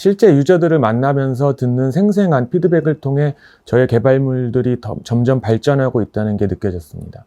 실제 유저들을 만나면서 듣는 생생한 피드백을 통해 저의 개발물들이 더- 점점 발전하고 있다는 게 느껴졌습니다.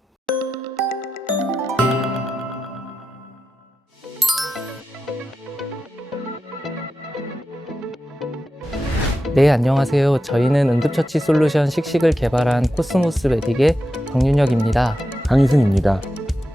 네, 안녕하세요. 저희는 응급처치 솔루션 씩씩을 개발한 코스모스 메딕의 박윤혁입니다. 강희승입니다.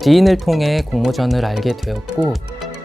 지인을 통해 공모전을 알게 되었고,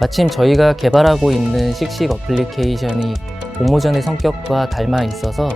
마침 저희가 개발하고 있는 씩씩 어플리케이션이 공모전의 성격과 닮아 있어서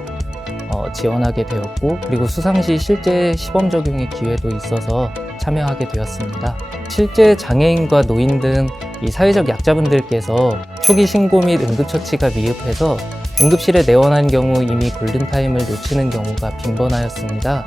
어, 지원하게 되었고, 그리고 수상시 실제 시범 적용의 기회도 있어서 참여하게 되었습니다. 실제 장애인과 노인 등 이 사회적 약자분들께서 초기 신고 및 응급처치가 미흡해서 응급실에 내원한 경우 이미 골든타임을 놓치는 경우가 빈번하였습니다.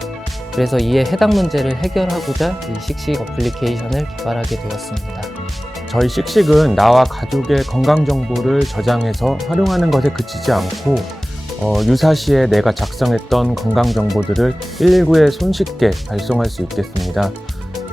그래서 이에 해당 문제를 해결하고자 이 씩씩 어플리케이션을 개발하게 되었습니다. 저희 씩씩은 나와 가족의 건강 정보를 저장해서 활용하는 것에 그치지 않고 어, 유사시에 내가 작성했던 건강 정보들을 119에 손쉽게 발송할 수 있겠습니다.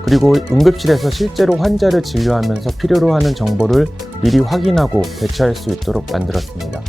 그리고 응급실에서 실제로 환자를 진료하면서 필요로 하는 정보를 미리 확인하고 대처할 수 있도록 만들었습니다.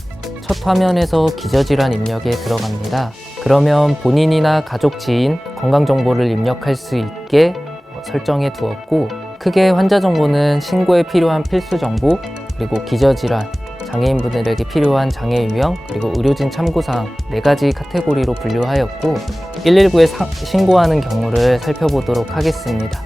첫 화면에서 기저질환 입력에 들어갑니다. 그러면 본인이나 가족 지인 건강 정보를 입력할 수 있게 어, 설정해 두었고 크게 환자 정보는 신고에 필요한 필수 정보 그리고 기저질환 장애인분들에게 필요한 장애 유형 그리고 의료진 참고 사항 네 가지 카테고리로 분류하였고 119에 신고하는 경우를 살펴보도록 하겠습니다.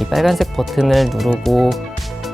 이 빨간색 버튼을 누르고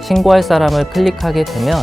신고할 사람을 클릭하게 되면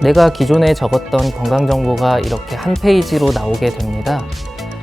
내가 기존에 적었던 건강 정보가 이렇게 한 페이지로 나오게 됩니다.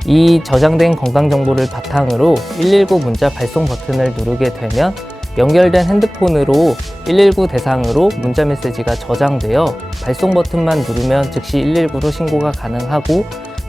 이 저장된 건강 정보를 바탕으로 119 문자 발송 버튼을 누르게 되면 연결된 핸드폰으로 119 대상으로 문자 메시지가 저장되어 발송 버튼만 누르면 즉시 119로 신고가 가능하고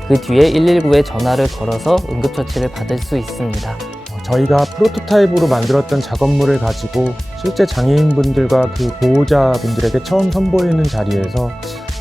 그 뒤에 119에 전화를 걸어서 응급처치를 받을 수 있습니다. 어, 저희가 프로토타입으로 만들었던 작업물을 가지고 실제 장애인분들과 그 보호자분들에게 처음 선보이는 자리에서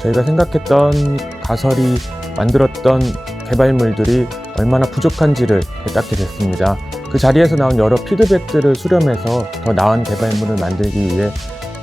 저희가 생각했던 가설이 만들었던 개발물들이 얼마나 부족한지를 깨닫게 됐습니다. 그 자리에서 나온 여러 피드백들을 수렴해서 더 나은 개발물을 만들기 위해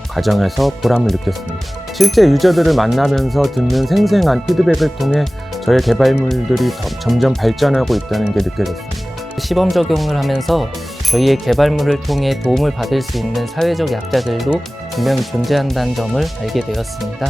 과정에서 보람을 느꼈습니다. 실제 유저들을 만나면서 듣는 생생한 피드백을 통해 저의 개발물들이 더- 점점 발전하고 있다는 게 느껴졌습니다. 시범 적용을 하면서 저희의 개발물을 통해 도움을 받을 수 있는 사회적 약자들도 분명히 존재한다는 점을 알게 되었습니다.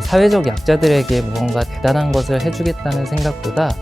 사회적 약자들에게 무언가 대단한 것을 해주겠다는 생각보다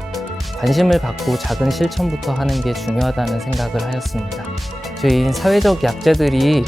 관심을 갖고 작은 실천부터 하는 게 중요하다는 생각을 하였습니다. 저희 사회적 약자들이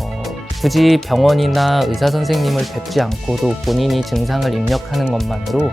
어, 굳이 병원이나 의사 선생님을 뵙지 않고도 본인이 증상을 입력하는 것만으로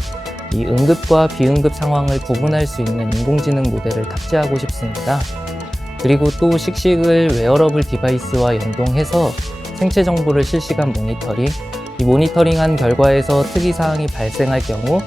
이 응급과 비응급 상황을 구분할 수 있는 인공지능 모델을 탑재하고 싶습니다. 그리고 또 씩씩을 웨어러블 디바이스와 연동해서 생체 정보를 실시간 모니터링, 이 모니터링한 결과에서 특이 사항이 발생할 경우 어,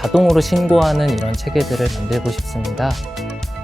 자동으로 신고하는 이런 체계들을 만들고 싶습니다.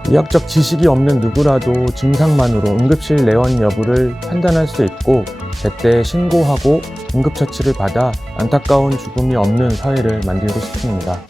의학적 지식이 없는 누구라도 증상만으로 응급실 내원 여부를 판단할 수 있고 제때 신고하고 응급처치를 받아 안타까운 죽음이 없는 사회를 만들고 싶습니다.